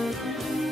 Música